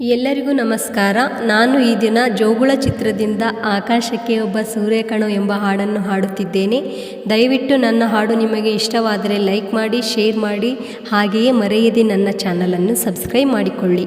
ಎಲ್ಲರಿಗೂ ನಮಸ್ಕಾರ. ನಾನು ಈ ದಿನ ಜೋಗುಳ ಚಿತ್ರದಿಂದ ಆಕಾಶಕ್ಕೆ ಒಬ್ಬ ಸೂರ್ಯಕಣು ಎಂಬ ಹಾಡನ್ನು ಹಾಡುತ್ತಿದ್ದೇನೆ. ದಯವಿಟ್ಟು ನನ್ನ ಹಾಡು ನಿಮಗೆ ಇಷ್ಟವಾದರೆ ಲೈಕ್ ಮಾಡಿ, ಶೇರ್ ಮಾಡಿ, ಹಾಗೆಯೇ ಮರೆಯದೆ ನನ್ನ ಚಾನಲನ್ನು ಸಬ್ಸ್ಕ್ರೈಬ್ ಮಾಡಿಕೊಳ್ಳಿ.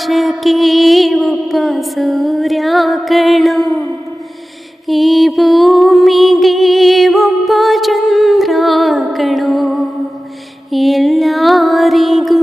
ಆಕಾಶಕ್ಕೆ ಒಬ್ಬ ಸೂರ್ಯ ಕಣೋ ಈ ಭೂಮಿಗೆ ಒಬ್ಬ ಚಂದ್ರ ಕಣೋ ಎಲ್ಲರಿಗೂ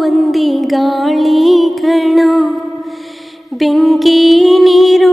ಒಂದೇ ಗಾಳಿ ಕಣೋ ಬೆಂಕಿ ನೀರು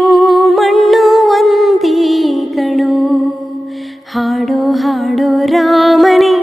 ಮಣ್ಣು ಒಂದೇ ಕಣೋ ಹಾಡೋ ಹಾಡೋ ರಾಮನೇ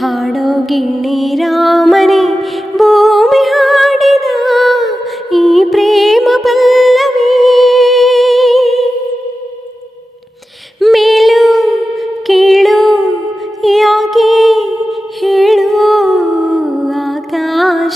ಹಾಡೋ ಗಿಣಿ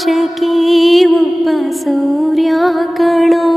ಆಕಾಶಕ್ಕೆ ಒಬ್ಬ ಸೂರ್ಯ ಕಣೋ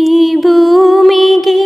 ಈ ಭೂಮಿಗೆ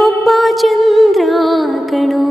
ಒಬ್ಬ ಚಂದ್ರ ಕಣೋ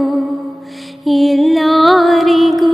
ಎಲ್ಲರಿಗೂ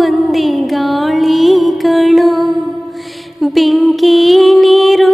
ಒಂದೇ ಗಾಳಿ ಕಣೋ ಬೆಂಕಿ ನೀರು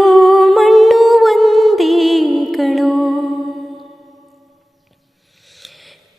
ಮಣ್ಣು ಒಂದೇ ಕಣೋ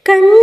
ಕಣ್ಣೆಂದು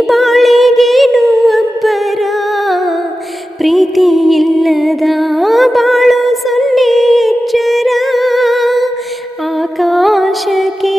ಬಾಳಿಗೇನು ಅಬ್ಬರ? ಪ್ರೀತಿ ಇಲ್ಲದ ಬಾಳು ಸೊನ್ನೆ ಎಚ್ಚರ. ಆಕಾಶಕ್ಕೆ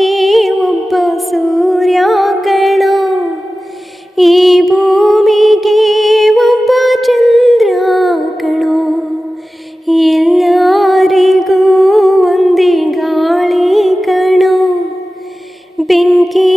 ಒಬ್ಬ ಸೂರ್ಯ ಕಣೋ. ಈ ಭೂಮಿಗೆ ಒಬ್ಬ ಚಂದ್ರ ಕಣೋ. ಎಲ್ಲರಿಗೂ ಒಂದೇ ಗಾಳಿ ಕಣೋ. ಬೆಂಕಿ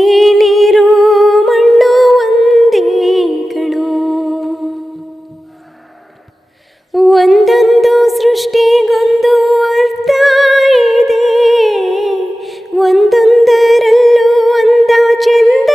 ಒಂದೊಂದರಲ್ಲೂ ಒಂದ ಚೆಂದ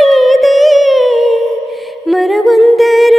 ಇದೆ. ಮರವೊಂದರ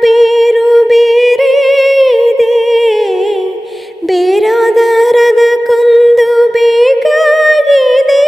ಬೇರು ಬೇರೆ ಇದೆ. ಬೇರಾದರದ ಕೊಂದು ಬೇಕಾಗಿದೆ.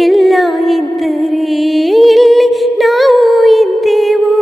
ಎಲ್ಲ ಇದ್ದರೆ ಇಲ್ಲಿ ನಾವು ಇದ್ದೆವು.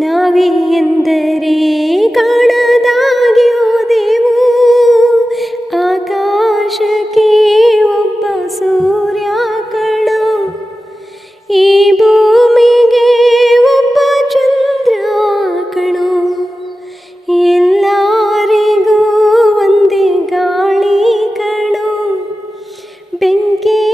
ನಾವೇ ಎಂದರೆ ಕಾಣ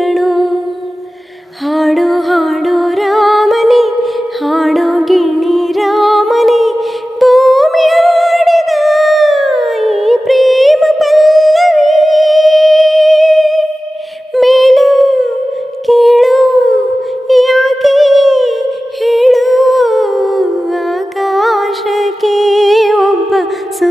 ಕಣೋ